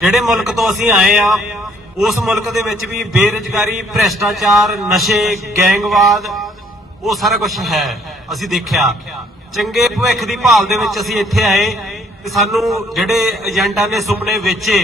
ਜਿਹੜੇ ਮੁਲਕ ਤੋਂ ਅਸੀਂ ਆਏ ਆ, ਉਸ ਮੁਲਕ ਦੇ ਵਿੱਚ ਵੀ ਬੇਰੁਜ਼ਗਾਰੀ, ਭ੍ਰਿਸ਼ਟਾਚਾਰ, ਨਸ਼ੇ, ਗੈਂਗਵਾਦ, ਉਹ ਸਾਰਾ ਕੁਝ ਹੈ, ਅਸੀਂ ਦੇਖਿਆ। ਚੰਗੇ ਭਵਿੱਖ ਦੀ ਭਾਲ ਦੇ ਵਿੱਚ ਅਸੀਂ ਇੱਥੇ ਆਏ ਤੇ ਸਾਨੂੰ ਜਿਹੜੇ ਏਜੰਟਾਂ ਨੇ ਸੁਪਨੇ ਵੇਚੇ,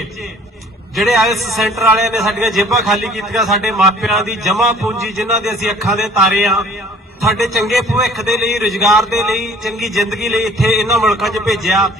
ਜਿਹੜੇ ਆਇਸ ਸੈਂਟਰ ਵਾਲਿਆਂ ਨੇ ਸਾਡੀਆਂ ਜੇਬਾਂ ਖਾਲੀ ਕੀਤੀਆਂ, ਸਾਡੇ ਮਾਪਿਆਂ ਦੀ ਜਮ੍ਹਾਂ ਪੂੰਜੀ ਜਿਨ੍ਹਾਂ ਦੇ ਅਸੀਂ ਅੱਖਾਂ ਦੇ ਤਾਰੇ ਆ, ਸਾਡੇ ਚੰਗੇ ਭਵਿੱਖ ਦੇ ਲਈ, ਰੁਜ਼ਗਾਰ ਦੇ ਲਈ, ਚੰਗੀ ਜ਼ਿੰਦਗੀ ਲਈ ਇੱਥੇ ਇਹਨਾਂ ਮੁਲਕਾਂ 'ਚ ਭੇਜਿਆ।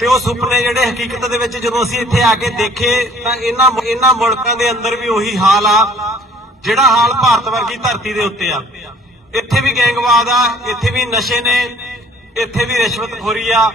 ਤੇ ਉਹ ਸੁਪਨੇ ਜਿਹੜੇ ਹਕੀਕਤ ਦੇ ਵਿੱਚ ਜਦੋਂ ਅਸੀਂ ਇੱਥੇ ਆ ਕੇ ਦੇਖੇ ਤਾਂ ਇਹਨਾਂ ਇਹਨਾਂ ਮੁਲਕਾਂ ਦੇ ਅੰਦਰ ਵੀ ਉਹੀ ਹਾਲ ਆ, ਜਿਹੜਾ ਹਾਲ ਭਾਰਤ ਵਰਗੀ ਧਰਤੀ ਦੇ ਉੱਤੇ ਆ। ਇੱਥੇ ਵੀ ਗੈਂਗਵਾਦ ਆ, ਇੱਥੇ ਵੀ ਨਸ਼ੇ ਨੇ, ਇੱਥੇ ਵੀ ਰਿਸ਼ਵਤਖੋਰੀ ਆ,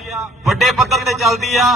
ਵੱਡੇ ਪੱਧਰ ਤੇ ਚੱਲਦੀ ਆ,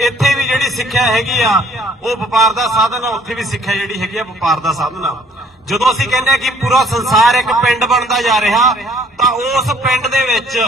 ਇੱਥੇ ਵੀ ਜਿਹੜੀ ਸਿੱਖਿਆ ਹੈਗੀ ਆ, ਉਹ ਵਪਾਰ ਦਾ ਸਾਧਨ ਆ, ਉੱਥੇ ਵੀ ਸਿੱਖਿਆ ਜਿਹੜੀ ਹੈਗੀ ਆ, ਵਪਾਰ ਦਾ ਸਾਧਨ ਆ। ਜਦੋਂ ਅਸੀਂ ਕਹਿੰਦੇ ਆ ਕਿ ਪੂਰਾ ਸੰਸਾਰ ਇੱਕ ਪਿੰਡ ਬਣਦਾ ਜਾ ਰਿਹਾ, ਤਾਂ ਉਸ ਪਿੰਡ ਦੇ ਵਿੱਚ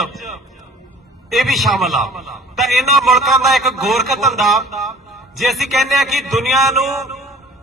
ਇਹ ਵੀ ਸ਼ਾਮਲ ਆ। ਤਾਂ ਇਹਨਾਂ ਮੁਲਕਾਂ ਦਾ ਇੱਕ ਗੋਰਖ ਧੰਦਾ, ਜੇ ਅਸੀਂ ਕਹਿੰਦੇ ਆ ਕਿ ਦੁਨੀਆ ਨੂੰ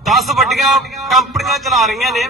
10 ਵੱਡੀਆਂ ਕੰਪਨੀਆਂ ਚਲਾ ਰਹੀਆਂ ਨੇ,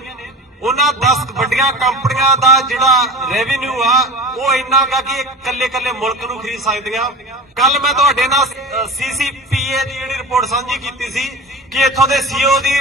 ਉਹਨਾਂ 10 ਵੱਡੀਆਂ ਕੰਪਨੀਆਂ ਦਾ ਜਿਹੜਾ ਰੈਵਨਿਊ ਆ, ਉਹ ਇੰਨਾ ਗਾ ਕਿ ਇਕੱਲੇ ਇਕੱਲੇ ਮੁਲਕ ਨੂੰ ਖਰੀਦ ਸਕਦੀਆਂ। ਕੱਲ ਮੈਂ ਤੁਹਾਡੇ ਨਾਲ ਸੀਸੀਪੀਏ ਦੀ ਜਿਹੜੀ ਰਿਪੋਰਟ ਸਾਂਝੀ ਕੀਤੀ ਸੀ ਕਿ ਇੱਥੋਂ ਦੇ ਸੀਓ ਦੀ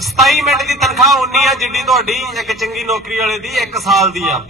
27 ਮਿੰਟ ਦੀ ਤਨਖਾਹ ਉਨੀ ਆ ਜਿੰਨੀ ਤੁਹਾਡੀ ਇੱਕ ਚੰਗੀ ਨੌਕਰੀ ਵਾਲੇ ਦੀ 1 ਸਾਲ ਦੀ ਆ।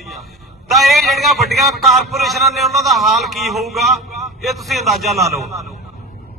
ਤਾਂ ਇਹ ਜਿਹੜੀਆਂ ਵੱਡੀਆਂ ਕਾਰਪੋਰੇਸ਼ਨਾਂ ਨੇ ਉਹਨਾਂ ਦਾ ਹਾਲ ਕੀ ਹੋਊਗਾ, ਇਹ ਤੁਸੀਂ ਅੰਦਾਜ਼ਾ ਲਾ ਲਓ।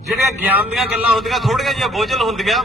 ਜਿਹੜੀਆਂ ਗਿਆਨ ਦੀਆਂ ਗੱਲਾਂ ਹੁੰਦੀਆਂ ਥੋੜੀਆਂ ਜਿਹੀਆਂ ਬੋਝਲ ਹੁੰਦੀਆਂ,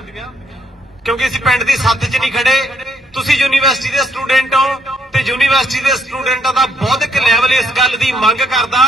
ਕਿਉਂਕਿ ਅਸੀਂ ਪਿੰਡ ਦੀ ਸੱਥ 'ਚ ਨਹੀਂ ਖੜੇ, ਤੁਸੀਂ ਯੂਨੀਵਰਸਿਟੀ ਦੇ ਸਟੂਡੈਂਟ ਹੋ ਤੇ ਯੂਨੀਵਰਸਿਟੀ ਦੇ ਸਟੂਡੈਂਟਾਂ ਦਾ ਬੌਧਿਕ ਲੈਵਲ ਇਸ ਗੱਲ ਦੀ ਮੰਗ ਕਰਦਾ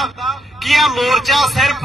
ਕਿ ਇਹ ਮੋਰਚਾ ਸਿਰਫ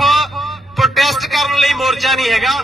ਪ੍ਰੋਟੈਸਟ ਕਰਨ ਲਈ ਮੋਰਚਾ ਨਹੀਂ ਹੈਗਾ,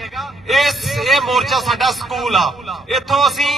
ਇਸ ਇਹ ਮੋਰਚਾ ਸਾਡਾ ਸਕੂਲ ਆ। ਇੱਥੋਂ ਅਸੀਂ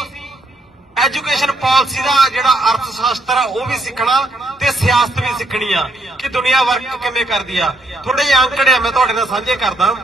ਐਜੂਕੇਸ਼ਨ ਪਾਲਿਸੀ ਦਾ ਜਿਹੜਾ ਅਰਥ ਸ਼ਾਸਤਰ ਆ, ਉਹ ਵੀ ਸਿੱਖਣਾ ਤੇ ਸਿਆਸਤ ਵੀ ਸਿੱਖਣੀ ਆ ਕਿ ਦੁਨੀਆ ਵਰਕ ਕਿਵੇਂ ਕਰਦੀ ਆ। ਥੋੜੇ ਜਿਹੇ ਅੰਕੜੇ ਮੈਂ ਤੁਹਾਡੇ ਨਾਲ ਸਾਂਝੇ ਕਰਦਾ।